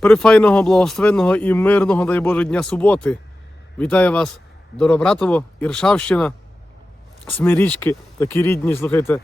Прифайного, благословенного і мирного, дай Боже, дня суботи. Вітаю вас, Доробратово, Іршавщина, Смирічки, такі рідні, слухайте.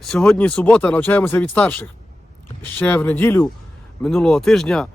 Сьогодні субота, навчаємося від старших. Ще в неділю минулого тижня,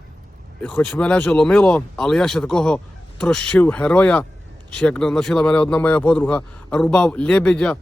хоч мене вже ломило, але я ще такого трощив героя, чи як навчила мене одна моя подруга, рубав лебедя.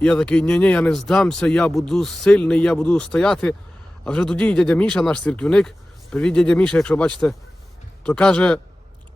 І я такий, ні-ні, я не здамся, я буду сильний, я буду стояти. А вже тоді дядя Міша, наш церківник, привіт, дядя Міша, якщо бачите, то каже: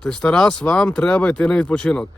той Тарас, вам треба йти на відпочинок.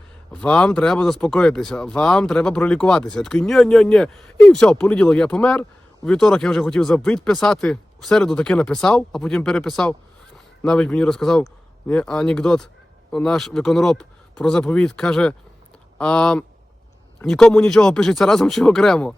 Вам треба заспокоїтися, вам треба пролікуватися. Я такий, ні, ні, ні. І все, в понеділок я помер. У вівторок я вже хотів заповіт писати. В середу таки написав, а потім переписав. Навіть мені розказав анекдот наш виконроб про заповіт. Каже, а нікому нічого пишеться разом чи окремо.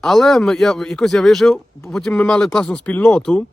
Але ми, я, якось я вижив, потім ми мали класну спільноту,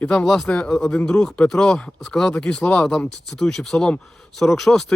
і там, власне, один друг Петро сказав такі слова, там цитуючи Псалом 46,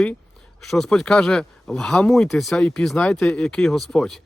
що Господь каже: вгамуйтеся і пізнайте, який Господь.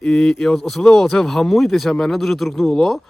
І, і особливо це вгамуйтеся мене дуже торкнуло,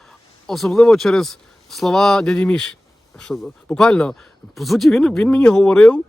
особливо через слова дяді Міші. Що, буквально, по суті, він, він мені говорив,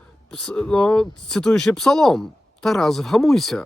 ну, цитуючи Псалом, Тарас, вгамуйся.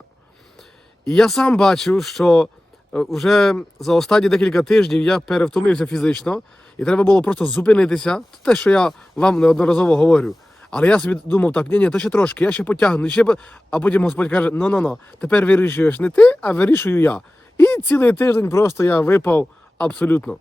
І я сам бачив, що е, вже за останні декілька тижнів я перевтомився фізично, і треба було просто зупинитися. Те, що я вам неодноразово говорю. Але я собі думав так, ні, ні, то ще трошки, я ще потягну, ще по-» а потім Господь каже: ну ну ну тепер вирішуєш не ти, а вирішую я. І цілий тиждень просто я випав абсолютно.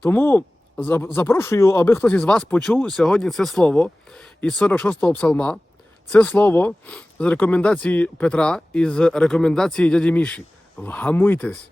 Тому запрошую, аби хтось із вас почув сьогодні це слово із 46-го псалма. Це слово з рекомендації Петра і з рекомендації дяді Міші. Вгамуйтесь,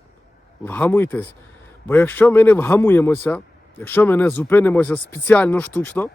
вгамуйтесь. Бо якщо ми не вгамуємося, якщо ми не зупинимося спеціально штучно,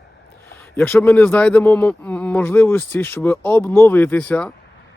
якщо ми не знайдемо мо- можливості, щоб обновитися,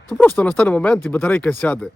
то просто настане момент і батарейка сяде.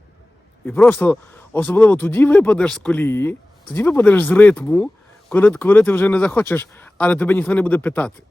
І просто особливо тоді випадеш з колії, тоді випадеш з ритму, коли, коли ти вже не захочеш, але тебе ніхто не буде питати.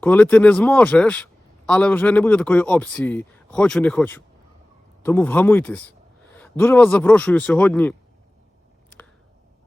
Коли ти не зможеш, але вже не буде такої опції хочу, не хочу. Тому вгамуйтесь. Дуже вас запрошую сьогодні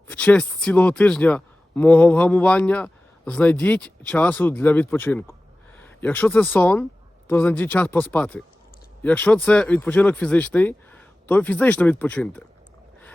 в честь цілого тижня мого вгамування. Знайдіть часу для відпочинку. Якщо це сон, то знайдіть час поспати. Якщо це відпочинок фізичний, то фізично відпочиньте.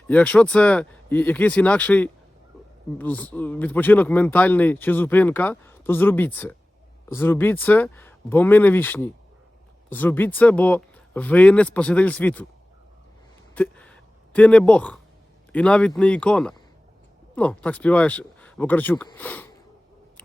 Якщо це якийсь інакший відпочинок ментальний чи зупинка, то зробіть це. Зробіть це, бо ми не вічні. Зробіть це, бо ви не Спаситель світу. Ти, ти не Бог і навіть не ікона. Ну, так співаєш Вокарчук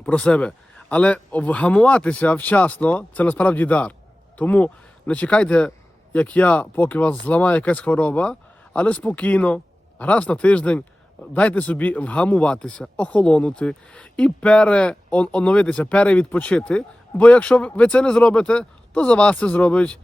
про себе. Але вгамуватися вчасно це насправді дар. Тому не чекайте, як я, поки вас зламає якась хвороба, але спокійно, раз на тиждень, дайте собі вгамуватися, охолонути і переоновитися, перевідпочити. Бо якщо ви це не зробите, то за вас це зробить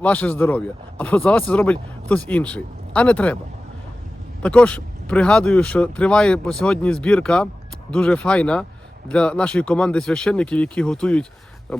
ваше здоров'я, або за вас це зробить хтось інший. А не треба. Також пригадую, що триває по сьогодні збірка дуже файна для нашої команди священників, які готують е,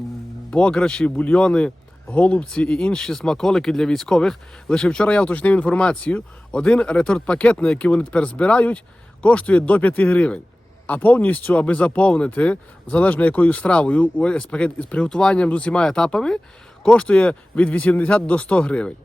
бограчі, бульйони, голубці і інші смаколики для військових. Лише вчора я уточнив інформацію. Один реторт-пакет, на який вони тепер збирають, коштує до 5 гривень. А повністю, аби заповнити, залежно якою стравою, ось пакет із приготуванням з усіма етапами, коштує від 80 до 100 гривень.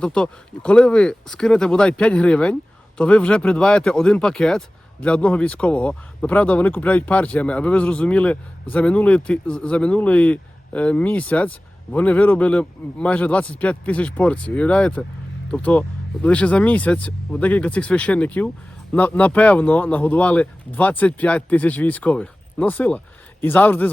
Тобто, коли ви скинете бодай 5 гривень, то ви вже придбаєте один пакет для одного військового. Ну, правда, вони купляють партіями, аби ви зрозуміли, за минулий, за минулий е, місяць вони виробили майже 25 тисяч порцій. Уявляєте? Тобто лише за місяць декілька цих священників на, напевно нагодували 25 тисяч військових. Ну, сила. І завжди з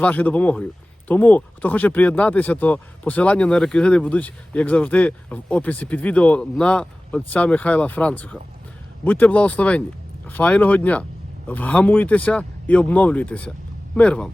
вашою допомогою. Тому, хто хоче приєднатися, то посилання на реквізити будуть, як завжди, в описі під відео на отця Михайла Француха. Будьте благословенні, файного дня, вгамуйтеся і обновлюйтеся. Мир вам!